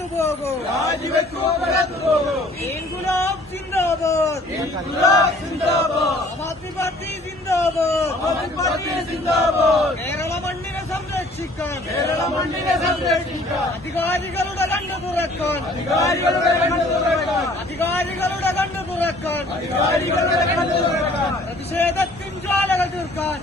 രാജിവെക്കൂ. പുറത്തു പോകൂ ഇൻകുലാബ് സിന്ദാബാദ്. ഇൻകുലാബ് സിന്ദാബാദ്. ആദ്മി പാർട്ടി സിന്ദാബാദ്. ആം പാർട്ടി സിന്ദാബാദ്. കേരള മണ്ണിനെ സംരക്ഷിക്കാൻ. കേരള മണ്ണിനെ സംരക്ഷിക്കാൻ. അധികാരികളുടെ കണ്ണു തുറക്കാൻ. അധികാരികളുടെ കണ്ണു തുറക്കാൻ. അധികാരികളുടെ കണ്ണു തുറക്കാൻ. അധികാരികളുടെ കണ്ണു തുറക്കാൻ. പ്രതിഷേധത്തിൻ ജ്വാലകൾ തീർക്കാൻ.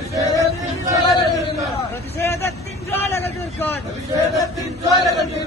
നിഷേധത്തിൻ ജ്വാലകൾ തീർക്കാൻ പ്രതിഷേധത്തിൻ ജ്വാലകൾ തീർക്കാൻ നിഷേധത്തിൻ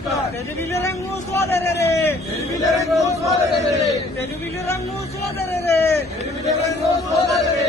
ജ്വാലകൾ തീർക്കാൻ തെരുവിലിറങ്ങൂ സോദരരെ തെരുവിലിറങ്ങൂ സോദരരെ തെരുവിലിറങ്ങൂ സോദരരെ తెలుగులు రంగు ഓർത്തടിച്ചും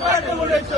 കട്ടുമുടിച്ചു.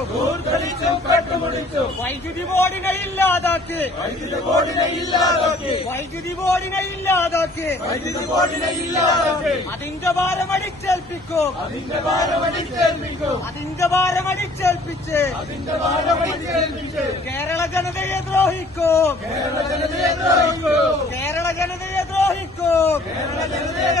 ഊർത്തടിച്ചും കട്ടുമുടിച്ചു. വൈദ്യുതി ബോർഡിനെ ഇല്ലാതാക്കി. വൈദ്യുതി ബോർഡിനെ ഇല്ലാതാക്കി. വൈദ്യുതി ബോർഡിനെ ഇല്ലാതാക്കി. വൈദ്യുതി ബോർഡിനെ ഇല്ലാതാക്കി. അതിന്റെ ഭാരം അടിച്ചേൽപ്പിക്കും. അതിന്റെ ഭാരം അടിച്ചേൽപ്പിക്കും. അതിന്റെ ഭാരം അടിച്ചേൽപ്പിച്ച് അതിന്റെ ഭാരം അടിച്ചേൽപ്പിച്ച് കേരള ജനതയെ ദ്രോഹിക്കും. കേരള ജനതയെ ദ്രോഹിക്കും. കേരള ജനതയെ ദ്രോഹിക്കും. കേരള ജനതയെ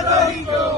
ദ്രോഹിക്കും.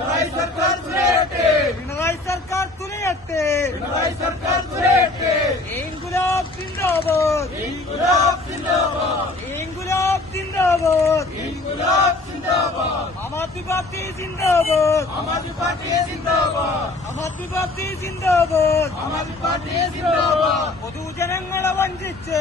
പിണറായി സർക്കാർ തുലയട്ടെ. പിണറായി സർക്കാർ തുലയട്ടെ. പിണറായി സർക്കാർ തുലയട്ടെ. ഇൻകുലാബ് സിന്ദാബാദ്. ഇൻകുലാബ് സിന്ദാബാദ്. ഇൻകുലാബ് സിന്ദാബാദ്. ഇൻകുലാബ് സിന്ദാബാദ്. ആം ആദ്മി പാർട്ടി സിന്ദാബാദ്. ആം ആദ്മി പാർട്ടിയെ സിന്ദാബാദ്. ആം ആദ്മി പാർട്ടി സിന്ദാബാദ്. ആം ആദ്മി പാർട്ടിയെ സിന്ദാബാദ്. പൊതുജനങ്ങളെ വഞ്ചിച്ച്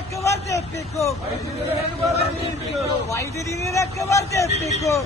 നിരക്ക് വർദ്ധിപ്പിക്കും. വൈദ്യുതി നിരക്ക് വർദ്ധിപ്പിക്കും.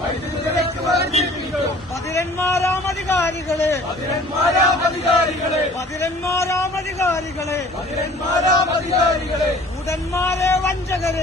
പതിരന്മാരാം അധികാരികളെ. പതിരന്മാരാം അധികാരികളെ. അധികാരികളെ വഞ്ചകരെ.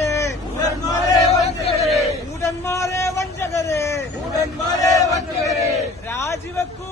കൂടന്മാരെ വഞ്ചകരെ. രാജിവെക്കൂ.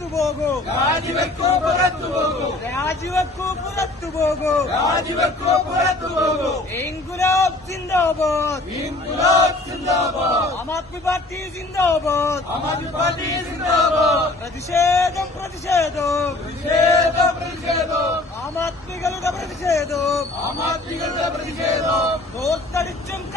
പുറത്തു പോകൂ. രാജിവെക്കൂ പുറത്തു പോകൂ. രാജിവെക്കൂ പുറത്തു പോകൂ. രാജിവെക്കൂ പുറത്തു പോകൂ. ഇൻകുലാബ് സിന്ദാബാദ്. ഇൻകുലാബ് സിന്ദാബാദ്. ആം ആദ്മി പാർട്ടി സിന്ദാബാദ്. ആം ആദ്മി പാർട്ടി സിന്ദാബാദ്. പ്രതിഷേധം പ്രതിഷേധം. പ്രതിഷേധം പ്രതിഷേധം. ആം ആദ്മികളുടെ പ്രതിഷേധം. ആം ആദ്മികളുടെ പ്രതിഷേധം. ഓർത്തടിച്ചും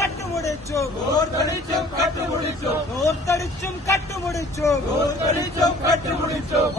കട്ടുമുടിച്ചു. ഓർത്തടിച്ചും കട്ടുപിടിച്ചു ഓർത്തടിച്ചും കട്ടുമുടിച്ചു. ഓർത്തടിച്ചും കട്ടുപിടിച്ചു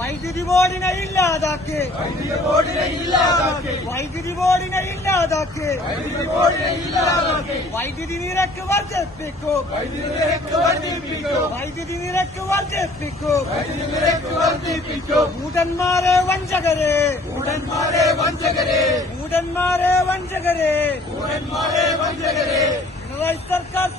വൈദ്യുതി ബോർഡിനെ ഇല്ലാതാക്കി. വൈദ്യുതി ബോർഡിനെ ഇല്ലാതാക്കി. വൈദ്യുതി ബോർഡിനെ ഇല്ലാതാക്കി. വൈദ്യുതി ബോർഡിനെ ഇല്ലാതാക്കി. വൈദ്യുതി നിരക്ക് വർദ്ധിപ്പിക്കും. വൈദ്യുതി നിരക്ക് വർദ്ധിപ്പിക്കും. വൈദ്യുതി നിരക്ക് വർദ്ധിപ്പിക്കും. വൈദ്യുതി നിരക്ക് വർദ്ധിപ്പിക്കും. കൂടന്മാരെ വഞ്ചകരെ. കൂടന്മാരെ വഞ്ചകരെ. കൂടന്മാരെ വഞ്ചകരെ. കൂടന്മാരെ വഞ്ചകരെ. പിണറായി സർക്കാർ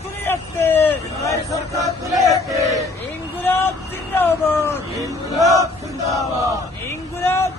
തുലയട്ടെ പിണറായി സർക്കാർ തുലയട്ടെ ഇൻകുലാബ് സിന്ദാബാദ് ഇൻകുലാബ് സിന്ദാബാദ് ഇൻകുലാബ്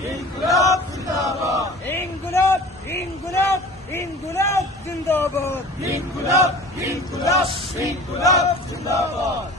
സിന്ദാബാദ് ഇൻകുലാബ് സിന്ദാബാദ് ഇൻകുലാബ് ഇൻകുലാബ് ഇൻകുലാബ് സിന്ദാബാദ് ഇൻകുലാബ് ഇൻകുലാബ് ഇൻകുലാബ് സിന്ദാബാദ്